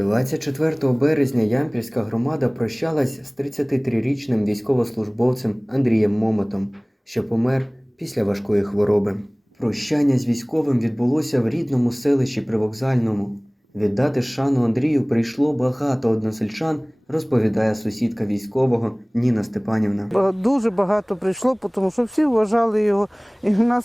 24 березня Ямпільська громада прощалась з 33-річним військовослужбовцем Андрієм Момотом, що помер після важкої хвороби. Прощання з військовим відбулося в рідному селищі Привокзальному. Віддати шану Андрію прийшло багато односельчан, розповідає сусідка військового Ніна Степанівна. Дуже багато прийшло, тому що всі вважали його. І в нас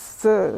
це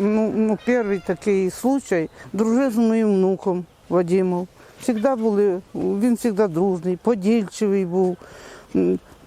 ну, ну, перший такий случай. Дружив з моїм внуком Вадимом. Всегда були, він завжди дружний, подільчивий був.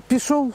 Пішов,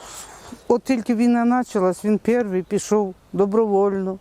от тільки війна почалась, він перший пішов добровольно.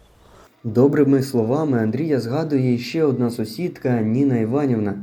Добрими словами Андрія згадує ще одна сусідка Ніна Іванівна.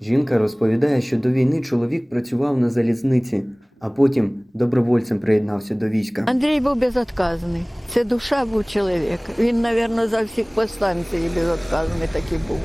Жінка розповідає, що до війни чоловік працював на залізниці, а потім добровольцем приєднався до війська. Андрій був безотказний. Це душа був чоловік. Він, мабуть, за всіх по станції безотказний такий був.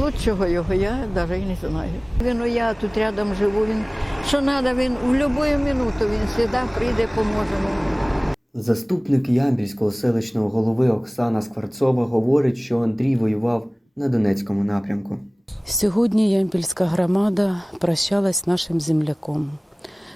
Лучшого його я навіть і не знаю. Він, «Ну, я тут рядом живу, він що треба, він в будь-яку минуту він завжди прийде, поможе мені. Заступник Ямбільського селищного голови Оксана Скворцова говорить, що Андрій воював на Донецькому напрямку. Сьогодні Ямпільська громада прощалась з нашим земляком,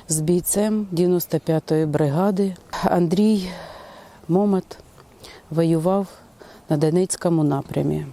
з бійцем 95-ї бригади. Андрій Момат воював на Донецькому напрямі.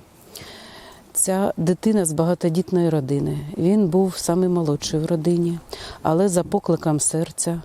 Ця дитина з багатодітної родини. Він був самий молодший в родині, але за покликом серця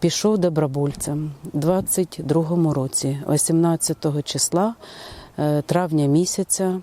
пішов добровольцем у 22-му році, 18 числа е, травня місяця,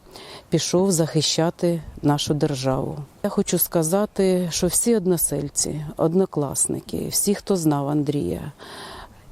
пішов захищати нашу державу. Я хочу сказати, що всі односельці, однокласники, всі, хто знав Андрія,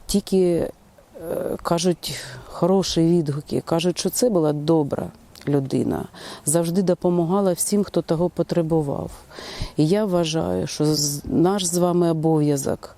тільки е, кажуть хороші відгуки, кажуть, що це була добра людина, завжди допомагала всім, хто того потребував. І я вважаю, що наш з вами обов'язок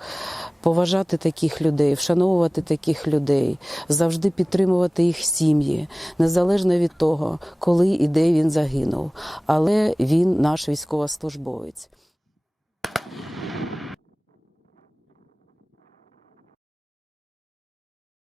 поважати таких людей, вшановувати таких людей, завжди підтримувати їх сім'ї, незалежно від того, коли і де він загинув. Але він наш військовослужбовець.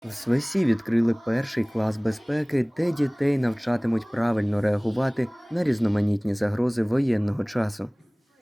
В Свесі відкрили перший клас безпеки, де дітей навчатимуть правильно реагувати на різноманітні загрози воєнного часу.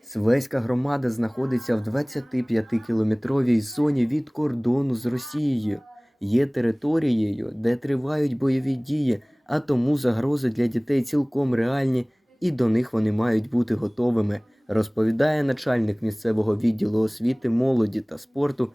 Свеська громада знаходиться в 25-кілометровій зоні від кордону з Росією. Є територією, де тривають бойові дії, а тому загрози для дітей цілком реальні, і до них вони мають бути готовими, розповідає начальник місцевого відділу освіти, молоді та спорту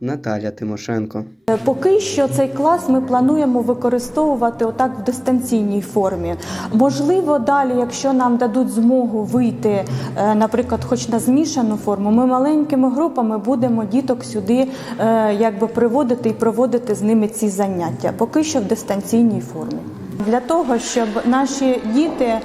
Наталя Тимошенко. Поки що цей клас ми плануємо використовувати отак в дистанційній формі. Можливо, далі, якщо нам дадуть змогу вийти, е, наприклад, хоч на змішану форму, ми маленькими групами будемо діток сюди е, якби приводити і проводити з ними ці заняття. Поки що в дистанційній формі. Для того, щоб наші діти е,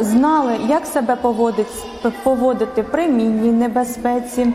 знали, як себе поводити при мінній небезпеці,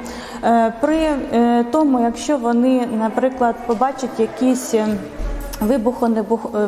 е, при е, тому, якщо вони, наприклад, побачать якісь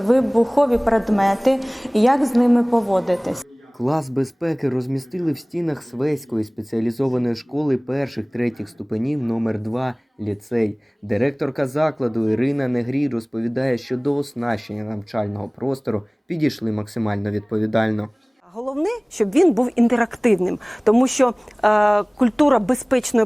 вибухові предмети, як з ними поводитись. Клас безпеки розмістили в стінах Свеської спеціалізованої школи перших третіх ступенів номер 2 ліцей. Директорка закладу Ірина Негрій розповідає, що до оснащення навчального простору підійшли максимально відповідально. Головне, щоб він був інтерактивним, тому що е, культура безпечної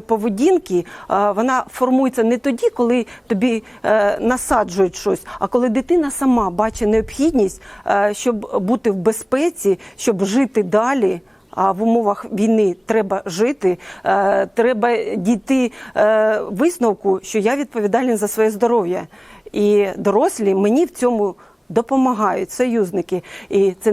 поведінки е, вона формується не тоді, коли тобі е, насаджують щось, а коли дитина сама бачить необхідність, е, щоб бути в безпеці, щоб жити далі. А в умовах війни треба жити, е, треба дійти е, висновку, що я відповідальний за своє здоров'я. І дорослі мені в цьому допомагають союзники. І це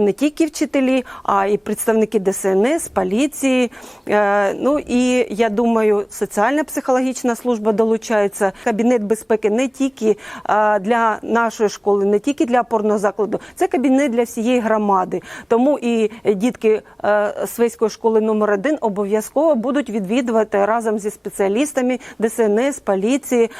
не тільки вчителі, а і представники ДСНС, поліції. Е, Ну і я думаю, соціальна психологічна служба долучається. Кабінет безпеки не тільки е, для нашої школи, не тільки для опорного закладу, це кабінет для всієї громади. Тому і дітки е, Свейської школи номер 1 обов'язково будуть відвідувати разом зі спеціалістами ДСНС, поліції,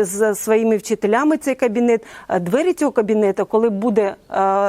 з своїми вчителями цей кабінет. Двері цього кабінету, коли буде е,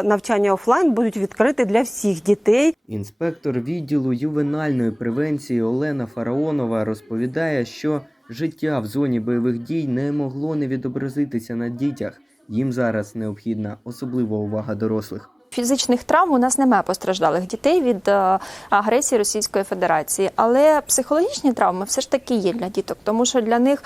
навчання офлайн, будуть відкриті для всіх дітей. Інспектор відділу ювенальної превенції Олена Фараонова розповідає, що життя в зоні бойових дій не могло не відобразитися на дітях. Їм зараз необхідна особлива увага дорослих. Фізичних травм у нас немає постраждалих дітей від е, агресії Російської Федерації, але психологічні травми все ж таки є для діток, тому що для них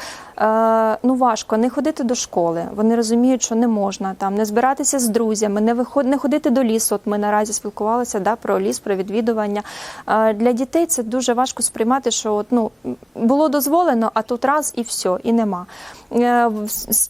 е, ну важко не ходити до школи. Вони розуміють, що не можна там не збиратися з друзями, не виход, не ходити до лісу. От ми наразі спілкувалися да, про ліс, про відвідування. Е, для дітей це дуже важко сприймати, що от, ну було дозволено, а тут раз і все, і нема.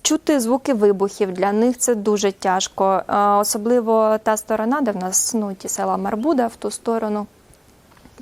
Чути звуки вибухів для них це дуже тяжко, особливо та сторона, де в нас ну, ті села Марбуда в ту сторону.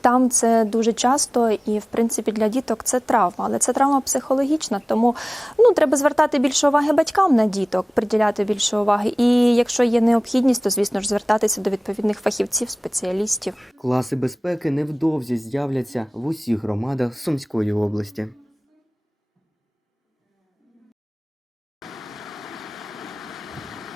Там це дуже часто, і в принципі для діток це травма, але це травма психологічна. Тому ну треба звертати більше уваги батькам на діток, приділяти більше уваги. І якщо є необхідність, то звісно ж звертатися до відповідних фахівців, спеціалістів. Класи безпеки невдовзі з'являться в усіх громадах Сумської області.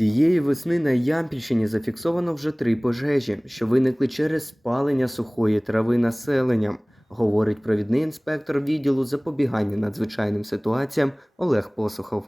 Цієї весни на Ямпільщині зафіксовано вже три пожежі, що виникли через спалення сухої трави населенням, говорить провідний інспектор відділу запобігання надзвичайним ситуаціям Олег Посухов.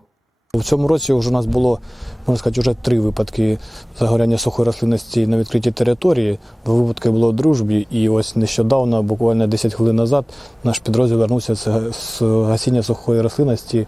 У цьому році вже у нас було, можна сказати, вже три випадки загоряння сухої рослинності на відкритій території. Два випадки було у дружбі, і ось нещодавно, буквально 10 хвилин назад, наш підрозділ вернувся з гасіння сухої рослинності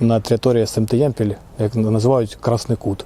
на території СМТ Ямпіль, як називають Красний Кут.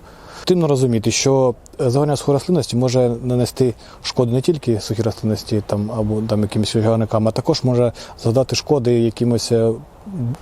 Потрібно розуміти, що загоряння сухої рослинності може нанести шкоду не тільки сухій рослинності там, або там, якимось чагарникам, а також може завдати шкоди якимось е,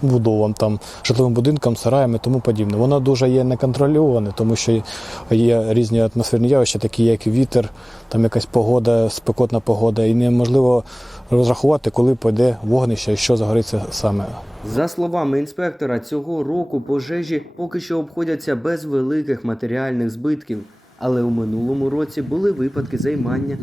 будовам, там, житловим будинкам, сараям і тому подібне. Воно дуже є неконтрольоване, тому що є різні атмосферні явища, такі як вітер, там якась погода, спекотна погода, і неможливо розрахувати, коли пойде вогнище що загориться саме. За словами інспектора, цього року пожежі поки що обходяться без великих матеріальних збитків, але у минулому році були випадки займання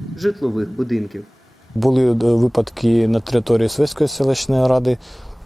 житлових будинків. Були е, випадки на території Свеської селищної ради.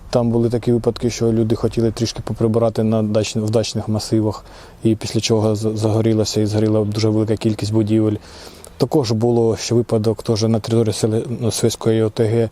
Там були такі випадки, що люди хотіли трішки поприбирати на дач... в дачних масивах, і після чого загорілося і згоріла дуже велика кількість будівель. Також було ще випадок теж на території сели... ну, ОТГ,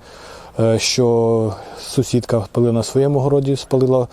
е, що сусідка спалила на своєму городі, спалила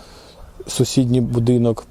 сусідній будинок.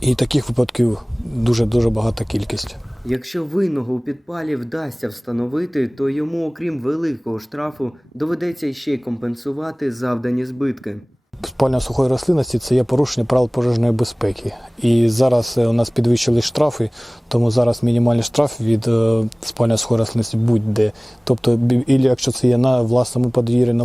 І таких випадків дуже-дуже багата кількість. Якщо винного у підпалі вдасться встановити, то йому, окрім великого штрафу, доведеться ще й компенсувати завдані збитки. Спалення сухої рослинності це є порушення правил пожежної безпеки. І зараз е, у нас підвищили штрафи, тому зараз мінімальний штраф від е, спалення сухої рослинності будь-де. Тобто, і якщо це є на власному подвір'ї, на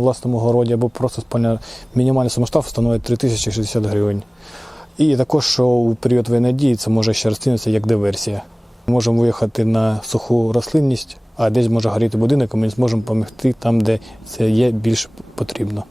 власному городі або просто спалення, мінімальний самоштраф становить 3060 гривень. І також, що у період воєнної дії це може ще розцінюватися як диверсія. Можемо виїхати на суху рослинність, а десь може горіти будинок, і ми зможемо допомогти там, де це є більш потрібно.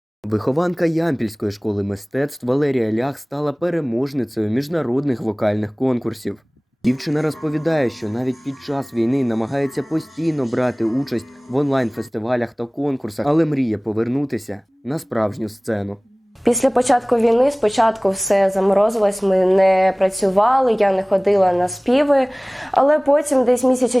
Вихованка Ямпільської школи мистецтв Валерія Лях стала переможницею міжнародних вокальних конкурсів. Дівчина розповідає, що навіть під час війни намагається постійно брати участь в онлайн-фестивалях та конкурсах, але мріє повернутися на справжню сцену. Після початку війни спочатку все заморозилось, ми не працювали, я не ходила на співи. Але потім, десь місяці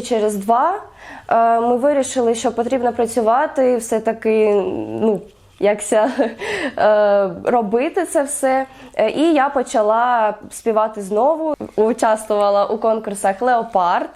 через два, е, ми вирішили, що потрібно працювати, все-таки ну, якся е, робити це все. Е, І я почала співати знову. Участвувала у конкурсах Леопард,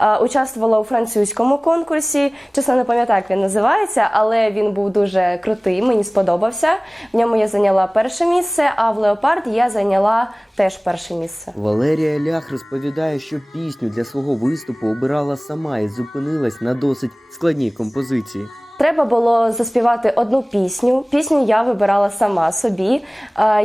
е, участвувала у французькому конкурсі. Чесно, не пам'ятаю, як він називається, але він був дуже крутий, мені сподобався. В ньому я зайняла перше місце, а в Леопард я зайняла теж перше місце. Валерія Лях розповідає, що пісню для свого виступу обирала сама і зупинилась на досить складній композиції. Треба було заспівати одну пісню. Пісню я вибирала сама собі. Е,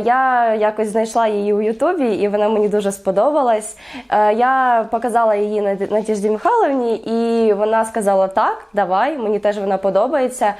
Я якось знайшла її у Ютубі, і вона мені дуже сподобалась. Е, Я показала її Наді- Надіжді Михайловні, і вона сказала: так, давай, мені теж вона подобається.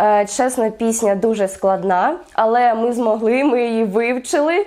Е, Чесно, пісня дуже складна, але ми змогли, ми її вивчили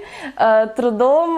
трудом,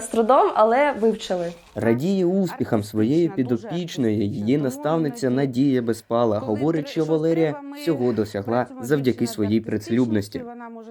з трудом, але вивчили. Радіє успіхам своєї підопічної її наставниця Надія Безпала. Говорить, що Валерія всього досягла завдяки своїй працелюбності.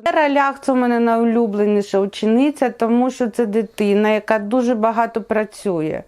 Вера Лях це в мене найулюбленіша учениця, тому що це дитина, яка дуже багато працює.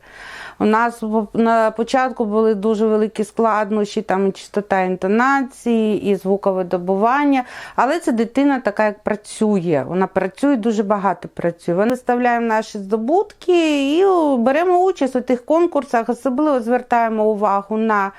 У нас на початку були дуже великі складнощі, там і чистота інтонації, і звукове добування. Але це дитина така, як працює. Вона працює, дуже багато працює. Ми виставляємо наші здобутки і беремо участь у тих конкурсах. Особливо звертаємо увагу на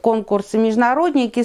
конкурси міжнародні, які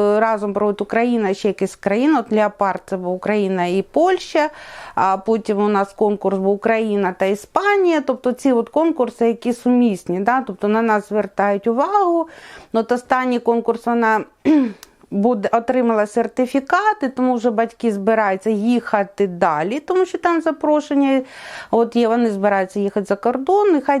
разом проводить Україна, ще якісь країни. От Леопард це був Україна і Польща. А потім у нас конкурс був Україна та Іспанія. Тобто ці от конкурси, які сумісні, да? тобто на нас звертають увагу. От останній конкурс вона. Буде отримала сертифікати, тому вже батьки збираються їхати далі, тому що там запрошення. От є, вони збираються їхати за кордон, і хай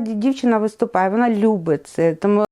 дівчина виступає. Вона любить це. Тому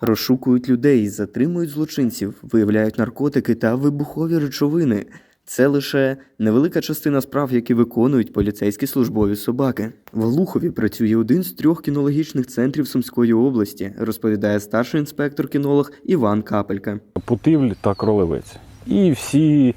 Розшукують людей, затримують злочинців, виявляють наркотики та вибухові речовини. Це лише невелика частина справ, які виконують поліцейські службові собаки. В Глухові працює один з трьох кінологічних центрів Сумської області, розповідає старший інспектор-кінолог Іван Капелька. Путивль та Кролевець. І всі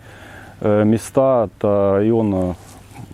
е, міста та райони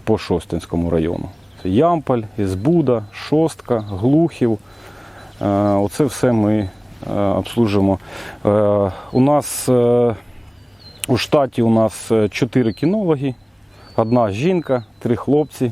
по Шостинському району. Ямполь, Ізбуда, Шостка, Глухів. Е, Оце все ми обслужуємо. Е, У нас е, у штаті у нас е, чотири кінологи, одна жінка, три хлопці.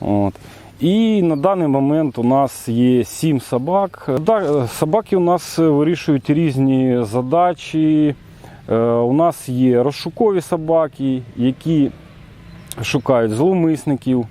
От. І на даний момент у нас є сім собак. Е, Собаки у нас е, вирішують різні задачі. Е, У нас є розшукові собаки, які шукають зловмисників е,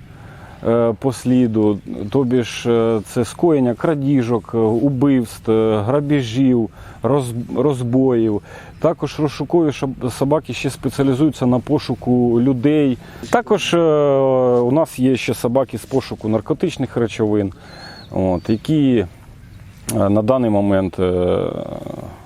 по сліду, тобі ж е, це скоєння крадіжок, е, убивств, е, грабіжів, розбоїв. Також розшукові собаки ще спеціалізуються на пошуку людей. Також е, у нас є ще собаки з пошуку наркотичних речовин, от, які е, на даний момент е,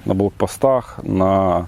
на блокпостах, на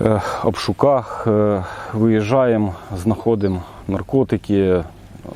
е, обшуках е, виїжджаємо, знаходимо наркотики.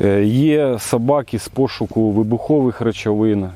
Е, Є собаки з пошуку вибухових речовин.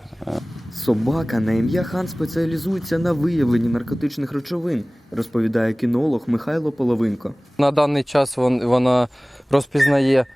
Собака на ім'я Хан спеціалізується на виявленні наркотичних речовин, розповідає кінолог Михайло Половинко. На даний час вона розпізнає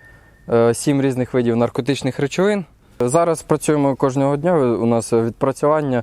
е, сім різних видів наркотичних речовин. Зараз працюємо кожного дня. У нас відпрацювання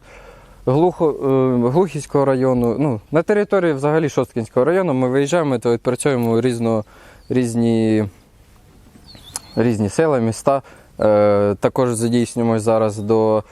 Глухо, е, Глухівського району. Ну, на території взагалі Шосткінського району ми виїжджаємо та відпрацюємо різно, різні, різні села, міста. Е, Також задійснюємось зараз до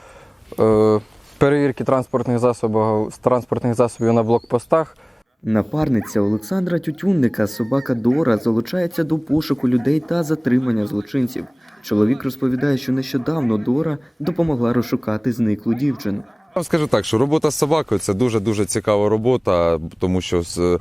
е, перевірки транспортних засобів, транспортних засобів на блокпостах. Напарниця Олександра Тютюнника, собака Дора, залучається до пошуку людей та затримання злочинців. Чоловік розповідає, що нещодавно Дора допомогла розшукати зниклу дівчину. Вам скажу так, що робота з собакою це дуже дуже цікава робота, тому що, е,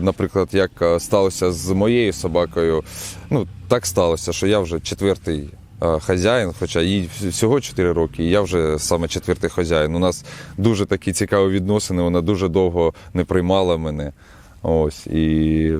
наприклад, як е, сталося з моєю собакою, ну так сталося, що я вже четвертий е, хазяїн, хоча їй всього 4 роки, і я вже саме четвертий хазяїн. У нас дуже такі цікаві відносини. Вона дуже довго не приймала мене. Ось і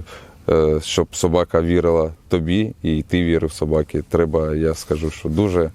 щоб собака вірила тобі, і ти вірив собаки. Треба, я скажу, що дуже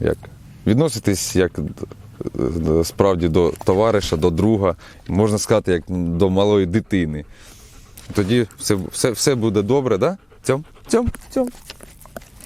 як відноситись як справді до товариша, до друга, можна сказати, як до малої дитини. Тоді все, все, все буде добре, да? Цьом, цьом, цьом.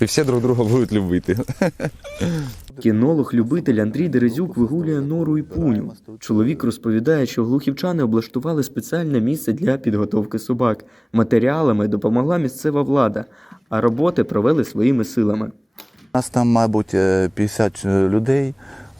І всі друг друга будуть любити. Кінолог-любитель Андрій Дерезюк вигулює нору і пуню. Чоловік розповідає, що глухівчани облаштували спеціальне місце для підготовки собак. Матеріалами допомогла місцева влада, а роботи провели своїми силами. У Нас там, мабуть, е, 50 людей.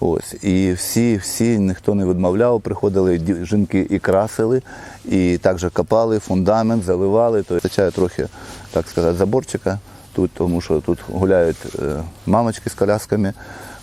Ось, і всі, всі, ніхто не відмовляв, приходили жінки і красили, і також копали фундамент, заливали. То вистачає трохи, так сказати, заборчика тут, тому що тут гуляють е, мамочки з колясками,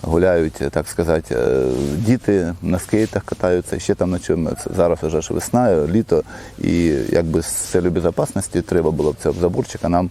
гуляють, е, так сказати, е, діти на скейтах катаються, ще там на чому. Зараз вже ж весна, літо, і якби з целью безпечності треба було б цього заборчика нам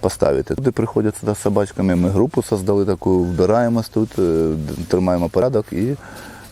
поставити. Люди приходять сюди з собачками, ми групу создали таку, вбираємось тут, е, тримаємо порядок і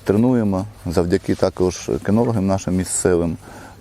тренуємо. Завдяки також кінологам нашим місцевим.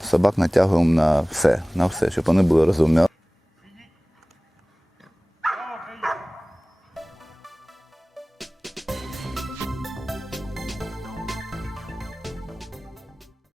Собак натягуємо на все, на все, щоб вони були розумні.